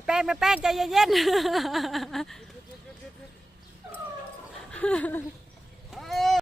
ม่แป้งไม่แป้งใจเย็นๆอ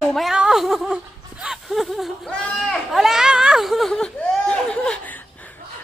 ยู่ไม่เอาเอาแล้ว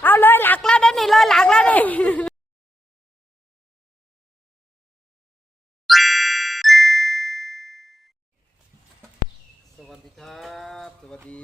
เอาเลยหลักแล้วนะนี่เลยหลักแล้วนี่สวัสดีครับ สวัสดี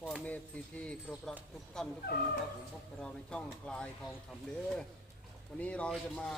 พ่อแม่พี่ที่ครบรักทุกท่านทุกคนนะครับผมพบกับเราในช่องคลายทองคำเด้อ วันนี้เราจะมา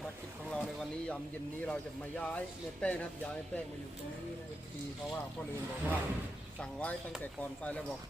ภารกิจของเราในวันนี้ยามเย็นนี้เราจะมาย้ายแม่แป้งครับย้ายแป้งมาอยู่ตรงนี้นะทีเพราะว่าพ่อลืมบอกว่าสั่งไว้ตั้งแต่ก่อนไปแล้วบอก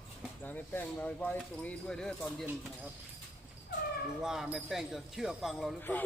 ย้ายแม่แป้งมาไว้ตรงนี้ด้วยเด้อตอนเย็นนะครับดูว่าแม่แป้งจะเชื่อฟังเราหรือเปล่า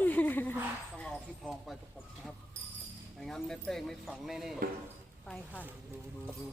ต้องเอาพี่ทองไปประกบนะครับไม่งั้นแม่แป้งไม่ฟังแน่ๆไปค่ะดูดูดู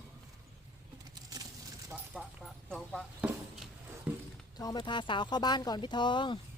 ปะปะปะทองปะทองไปพาสาวเข้าบ้านก่อนพี่ทองเ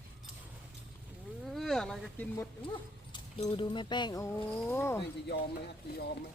อออะไรก็กินหมดอู้ดูดูแม่แป้งโอ้ไม่จะยอมไหมครับจะยอมไหม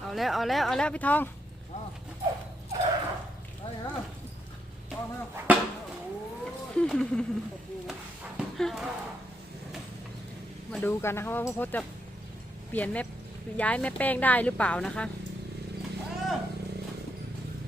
เอาแล้วเอาแล้วเอาแล้วพี่ทองเอาไปฮะเอามาโอ้มาดูกันนะคะว่าพ่อพจน์จะเปลี่ยนแม่ย้ายแม่แป้งได้หรือเปล่านะคะ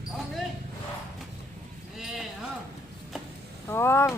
เอานี่นี่เอา ทอง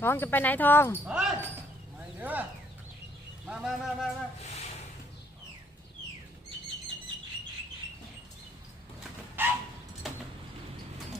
ทองจะไปไหนทอง เฮ้ยมาเด้อมามามามามา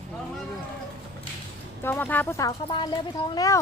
เอามามาทองมาพาผู้สาวเข้าบ้านเร็วพี่ทองเร็ว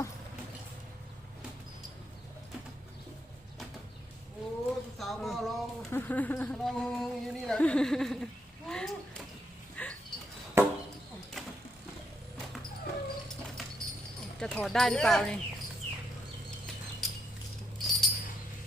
โอ้ผู้สาวก็ลองลองอยู่นี่แหละ จะถอดได้หรือเปล่านี่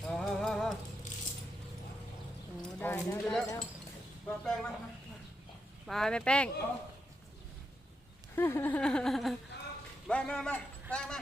เอาเอาเอาเอาโอ้ได้แล้วได้แล้วมาแป้งมาไปแม่แป้ง มามามาแป้งมา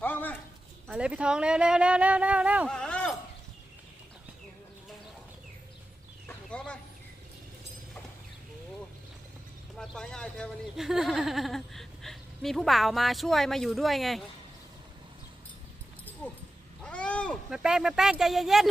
เอามาเอาเลยพี่ทองเร็วเร็วเร็วเร็วเร็วเร็วมาเอาเอามาโอ้ทำไมตายง่ายแท้วันนี้ มีผู้บ่าวมาช่วยมาอยู่ด้วยไงเอาแม่แป้งแม่แป้งใจเย็น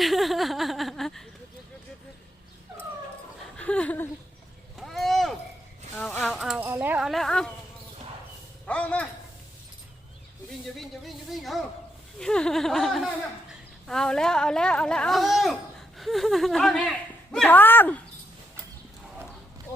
เอาๆเอาเอาเอาเอาแล้วเอาแล้วเอาเอามาจะวิ่งจะวิ่งจะวิ่งจะวิ่งเอาเอามามาเอาแล้วเอาแล้วเอาแล้วเอาเอาพี่ทอง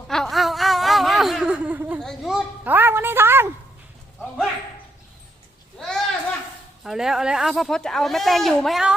เอาเอาเอาเอาเอาไอ้หยุดทองวันนี้ทอง เอามาเอ้ยมาเอาแล้วเอาแล้วเอาพ่อพจน์จะเอาแม่แป้งอยู่ไหมเอา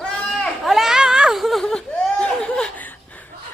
เอ้ยเอาแล้วเอา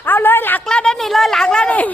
เอาเลยหลักแล้วนะนี่เลยหลักแล้วนี่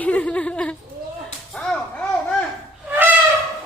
เอาเอามา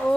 โอ้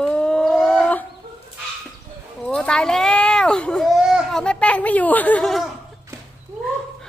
โอ้ตายแล้วโอ้เอาแม่แป้งไม่อยู่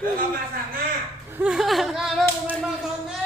เดี๋ยวเรามาสั่งหน้าง่ายแล้วมันมาตรงนี้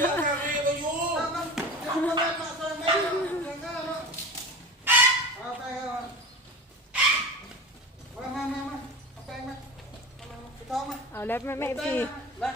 เดี๋ยวทำไงก็อยู่มันมันมาตรงนี้ง่ายแล้วเอาไปเอามามามา เอาแล้วแม่แม่พี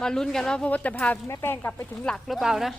มาลุ้นกันว่าพ่อพจน์จะพาแม่แป้งกลับไปถึงหลักหรือเปล่านะ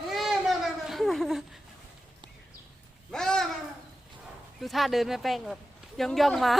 เอ้ยมามามามามามาดูท่าเดินแม่แป้งแบบย่องย่องมา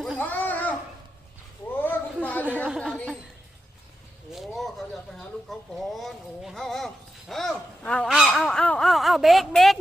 โอ้ยท้องเอาโอ้ยคุณมาเลยครับงานี้โอ้เขาอยากไปหาลูกเขาก่อนโอ้เฮาเฮา เฮาเอาเอาเอาเอาเอาเอาเบรกเบรก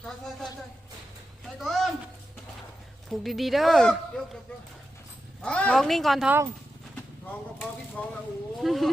ใส่ใส่ใส่ใส่ใส่ก่อนผูกดีๆเด้อเดี๋ยวเดี๋ยวเดี๋ยวทองนิ่งก่อนทองทองก็พอพี่ทองแล้วโอ้โห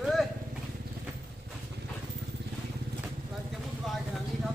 เฮ้ยเราจะวุ่นวายขนาดนี้ครับ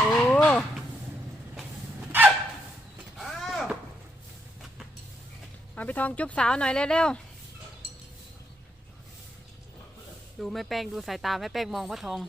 โอ้ อ้าว มาไปทองจุ๊บสาวหน่อยเร็วๆ ดูแม่แป้งดูสายตาแม่แป้งมองพระทอง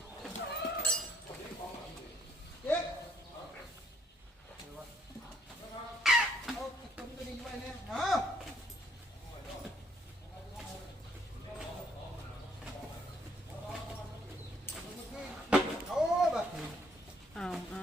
เจ๊เอาต้นกระดิ่งไว้เนี่ยเอาเอาแบบนี้ เอาเอา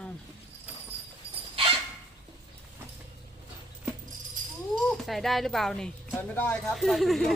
ใส่ได้หรือเปล่านี่ ใส่ไม่ได้ครับใส่ตัวยู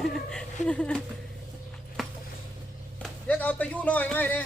เด็กเอาตัวยูหน่อยไหมเนี่ย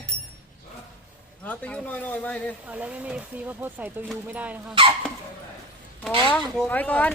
หาตัวยูหน่อยหน่อยไหมเนี่ยอะแล้วไม่มีเอฟซีว่าโพสต์ใส่ตัวยูไม่ได้นะคะทองถอยก่อน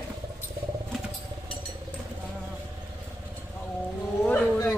โอ้โอ้ดูดู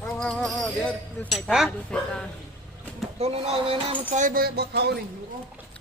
เอาเอาเอาเอาเดี๋ยวดูสายตาฮะดูสายตาตัวน้อยๆเลยนะมันใส่ไปบักเขานี่เอา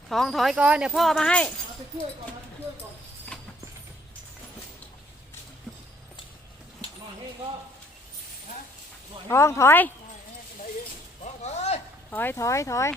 ทองถอยก่อน เดี๋ยวพ่อเอามาให้ เอาไปช่วยก่อนมาช่วยก่อน ทองถอย ถอยถอยถอย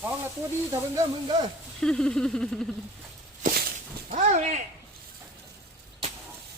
ของละตัวดีเถอะมึงเด้อมึงเด้อเอาเ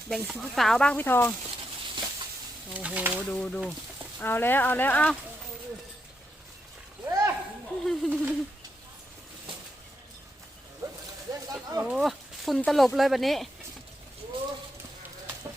แบ่งสาวบ้างพี่ทอง โอ้โห ดูดูเอาแล้ว เอาแล้ว เอาเอ๊ะแย่งกันเอาโอ้ฝุ่นตลบเลยแบบนี้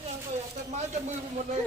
แย่งก็อยากจะ ไม้จะมือไปหมดเลย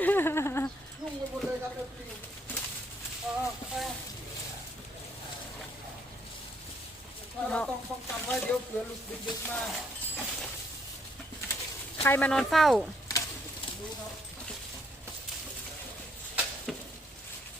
ยุ่งไปหมดเลยครับเอฟซีเอาเอาเอาเราต้องป้องกันไว้เดี๋ยวเผื่อลูกดึกๆมาใครมานอนเฝ้า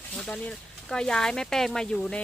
โอ้ตอนนี้ก็ย้ายแม่แป้งมาอยู่ใน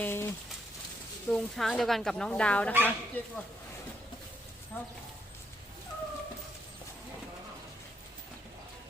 โรงช้างเดียวกันกับน้องดาวนะคะ เจ๊กว่ะฮะ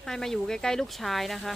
ให้มาอยู่ใกล้ๆลูกชายนะคะ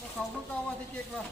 มาเขาเขาเก้าว่าที่เจ๊กว่ะ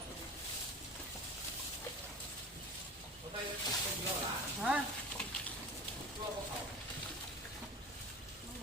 ฮะ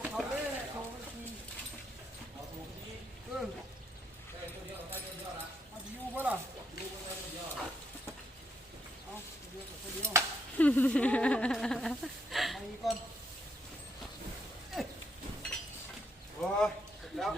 เขาเลยเขาเออเอาไปอยู่ปะล่ะเอาเดียวกับคนเดียวมาอีกก่อนเอ๊ะโอ้ยเสร็จแล้ว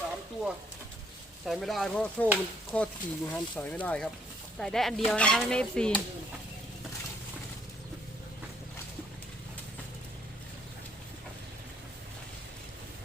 สามตัว ใส่ไม่ได้เพราะโซ่มันข้อถี่อยู่ครับใส่ไม่ได้ครับใส่ได้อันเดียวนะคะไม่เอฟซี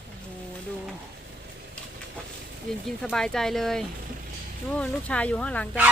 โอ้โหดูยินกินสบายใจเลยนู่นลูกชายอยู่ข้างหลังจ้า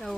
โอ้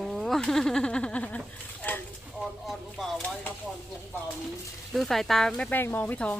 อนอ่อนอ่อนผู้บ่าวไว้ครับอ่อนผู้บ่าวนี้ ดู สายตาแม่แป้งมองพี่ทอง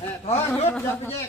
แหมถอยรถอย่าไปแยก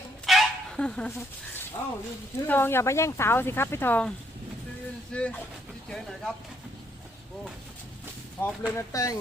เอ้าดูชื่อพี่ทองอย่ามาแย่งสาวสิครับพี่ทองซื้อซื้อเฉยๆหน่อยครับโอ้หอบเลยนะแป้ง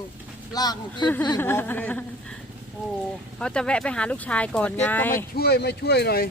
ลากเมื่อกี้ที่หอบเลยโอ้เขาจะแวะไปหาลูกชายก่อนไงเจ๊ก็ไม่ช่วยไม่ช่วยหน่อย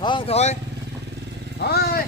ท้องถอยถอย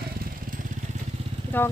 พี่ทอง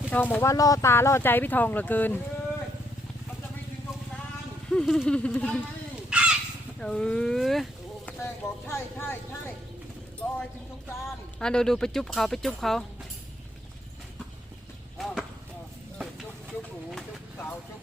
พี่ทองบอกว่าล่อตาล่อใจพี่ทองเหลือเกิน เอ้ เออโอ้แป้งบอกใช่ใช่ใช่รอให้ถึงตรงกลางอะดูดูไปจุ๊บเขาไปจุ๊บเขาอ้าวอ้าวเออจุ๊บจุ๊บหนูจุ๊บสาวจุ๊บ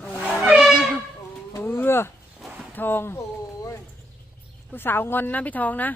โอ้โอ้เออทอง โอ้ยผู้สาวงอนนะพี่ทองนะ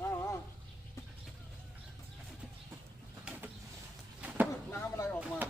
อ้าวอ้าวน้ำอะไรออกมา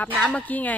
อาบน้ำเมื่อกี้ไง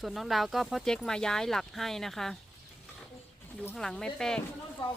ส่วนน้องดาวก็พ่อเจ๊กมาย้ายหลักให้นะคะ อยู่ข้างหลังแม่แป้งมานอนเฝ้า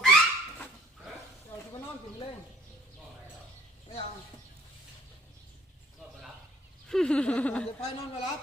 จะไปนอนมารับ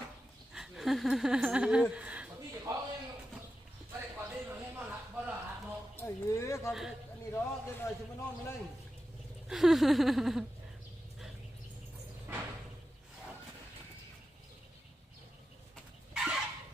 เอ้ยเฮ้ยครับอันนี้รอเดี๋ยวหน่อยสิมานอนไมาเล่น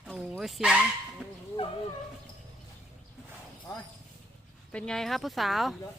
โอ้ยเสียง เป็นไงครับผู้สาว ดีแล้ว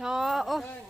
ทอโอ้แป้ง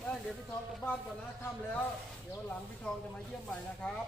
แป้งเดี๋ยวพี่ทองกลับบ้านก่อนนะค่ำแล้ว เดี๋ยวหลังพี่ทองจะมาเยี่ยมใหม่นะครับ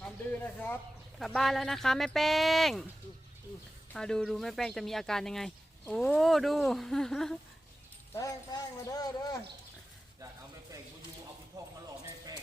ทำดื้อนะครับ กลับบ้านแล้วนะคะแม่แป้งมาดูดูแม่แป้งจะมีอาการยังไง โอ้ดู แป้งแป้งมาเด้อเด้ออยากเอาแม่แป้งมาอยู่เอาพี่ทองมาหลอกแม่แป้ง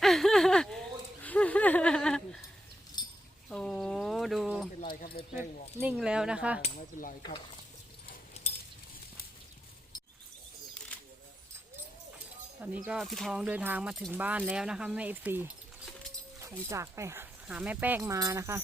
โอ้ดู ไม่เป็นไรครับแม่แป้งนิ่งแล้วนะคะ ไม่เป็นไรครับ ตอนนี้ก็พี่ทองเดินทางมาถึงบ้านแล้วนะคะแม่เอฟซีหลังจากไปหาแม่แป้งมานะคะ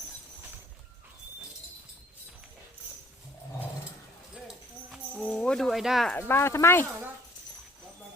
โอ้ดูไอ้ด้าบ้าทำไม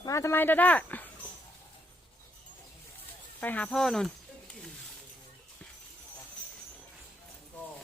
มาทำไมด้าด้าไปหาพ่อหนุน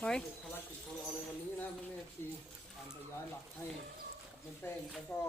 ถอยภารกิจของเราในวันนี้นะแม่แม่ซีการไปย้ายหลักให้แม่แป้งแล้วก็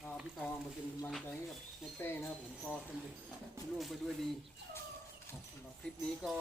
พาพี่ทองมาเป็นกำลังใจให้กับแม่แป้นะครับผมก็สำเร็จล่วงไปด้วยดีสำหรับคลิปนี้ก็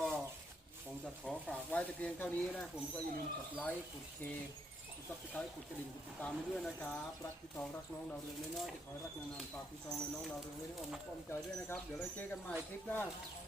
คงจะขอฝากไว้แต่เพียงเท่านี้นะผมก็อย่าลืมกดไลค์กดแชร์กดซับสไครต์กดกระดิ่งกดติดตามไปด้วยนะครับรักพี่ทองรักน้องเราเรืองน้อยๆจะขอรักนานๆฝากพี่ทองและน้องเราเรืองไว้ในอ้อมอกอ้อมใจด้วยนะครับเดี๋ยวเราเจอกันใหม่คลิปหน้า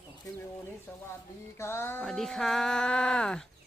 ของคลิปวิดีโอนี้สวัสดีครับ สวัสดีค่ะ